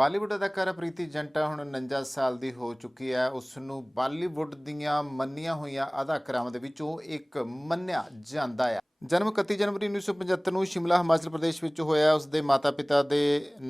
ਬਾਲੀਵੁੱਡ ਅਦਾਕਾਰ ਪ੍ਰੀਤੀ ਜੰਟਾ ਹੁਣ 49 ਸਾਲ ਦੀ ਹੋ ਚੁੱਕੀ ਹੈ। ਉਸ ਨੂੰ ਬਾਲੀਵੁੱਡ ਦੀਆਂ ਮੰਨੀਆਂ ਹੋਈਆਂ ਅਦਾਕਾਰਾਵਾਂ ਦੇ ਵਿੱਚੋਂ ਇੱਕ ਮੰਨਿਆ ਜਾਂਦਾ ਹੈ ਜਨਮ 31 ਜਨਵਰੀ 1975 ਨੂੰ ਸ਼ਿਮਲਾ, ਹਿਮਾਚਲ ਪ੍ਰਦੇਸ਼ ਵਿੱਚ ਹੋਇਆ। ਉਸ ਦੇ ਮਾਤਾ-ਪਿਤਾ ਦੇ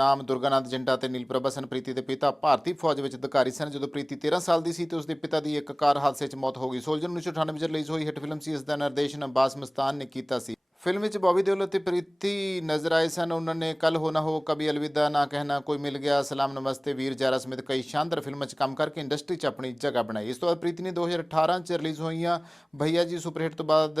ਨਾਮ ਦੁਰਗਾਨੰਦ ਜੰਟਾ ਤੇ ਨੀਲਪ੍ਰਭਾ ਸਨ। ਪ੍ਰੀਤੀ ਦੇ ਪਿਤਾ ਭਾਰਤੀ ਫੌਜ ਵਿੱਚ ਅਧਿਕਾਰੀ ਸਨ। ਜਦੋਂ ਪ੍ਰੀਤੀ 13 ਸਾਲ ਦੀ ਸੀ ਤੇ ਉਸ ਦੇ ਪਿਤਾ ਦੀ ਇੱਕ ਕਾਰ ਹਾਦਸੇ 'ਚ ਮੌਤ ਹੋ ਗਈ। ਸੋਲਜਰ 1998 ਵਿੱਚ ਰਿਲੀਜ਼ ਹੋਈ। ਹਿੱਟ ਫਿਲਮ ਸੀ। ਇਸ ਦਾ ਨਿਰਦੇਸ਼ਨ ਅਬਾਸ ਮਸਤਾਨ ਨੇ ਕੀਤਾ ਸੀ। ਫਿਲਮ ਵਿੱਚ ਬੌਬੀ ਦਿਓਲ ਅਤੇ ਪ੍ਰੀਤੀ ਨਜ਼ਰ ਆਏ ਸਨ। ਉਹਨਾਂ ਨੇ ਕੱਲ ਹੋ ਨਾ ਹੋ ਕभी ਅਲਵਿਦਾ, ਨਾ ਕਹਿਣਾ ਕੋਈ ਮਿਲ ਗਿਆ। ਸਲਾਮ ਨਮਸਤੇ ਵੀਰ ਜਾਰਾ ਸਮੇਤ ਕਈ ਸ਼ਾਨਦਾਰ ਫਿਲਮਾਂ 'ਚ ਕੰਮ ਕਰਕੇ ਇੰਡਸਟਰੀ 'ਚ ਆਪਣੀ ਜਗ੍ਹਾ ਬਣਾਈ। ਇਸ ਤੋਂ ਬਾਅਦ ਪ੍ਰੀਤੀ ਨੇ 2018 'ਚ ਰਿਲੀਜ਼ ਹੋਈਆਂ। ਭਈਆ ਜੀ ਸੁਪਰਹਿੱਟ ਤੋਂ ਬਾਅਦ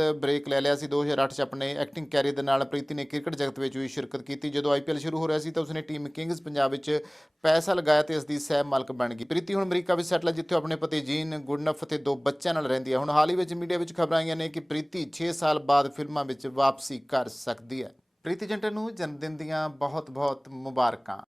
ਬ੍ਰੇਕ ਲੈ ਲਿਆ ਸੀ। 2008 'ਚ ਆਪਣੇ ਐਕਟਿੰਗ ਕੈਰੀਅਰ ਦੇ ਨਾਲ ਪ੍ਰੀਤੀ ਨੇ ਕ੍ਰਿਕਟ ਜਗਤ ਵਿੱਚ ਵੀ ਸ਼ਿਰਕਤ ਕੀਤੀ। ਜਦੋਂ ਆਈਪੀਐਲ ਸ਼ੁਰੂ ਹੋ ਰਿਹਾ ਸੀ ਤਾਂ ਉਸਨੇ ਟੀਮ ਕਿੰਗਸ ਪੰਜਾਬ ਵਿੱਚ ਪੈਸਾ ਲਗਾਇਆ ਤੇ ਇਸ ਦੀ ਸਹਿ ਮਾਲਕ ਬਣ ਗਈ। ਪ੍ਰੀਤੀ ਹੁਣ ਅਮਰੀਕਾ ਵਿੱਚ ਸੈਟਲ ਹੈ, ਜਿੱਥੇ ਆਪਣੇ ਪਤੀ ਜੀਨ ਗੁਡਨਫ ਅਤੇ ਦੋ ਬੱਚਿਆਂ ਨਾਲ ਰਹਿੰਦੀ ਹੈ। ਹੁਣ ਹਾਲ ਹੀ ਵਿੱਚ ਮੀਡੀਆ ਵਿੱਚ ਖਬਰਾਂ ਆਈਆਂ ਨੇ ਕਿ ਪ੍ਰੀਤੀ 6 ਸਾਲ ਬਾਅਦ ਫਿਲਮਾਂ ਵਿੱਚ ਵਾਪਸੀ ਵਾਪਸੀ ਕਰ ਸਕਦੀ ਹੈ। ਪ੍ਰੀਤੀ ਜੰਟਾ ਨੂੰ ਜਨਮਦਿਨ ਦੀਆਂ ਬਹੁਤ-ਬਹੁਤ ਮੁਬਾਰਕਾਂ।